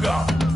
Sugar.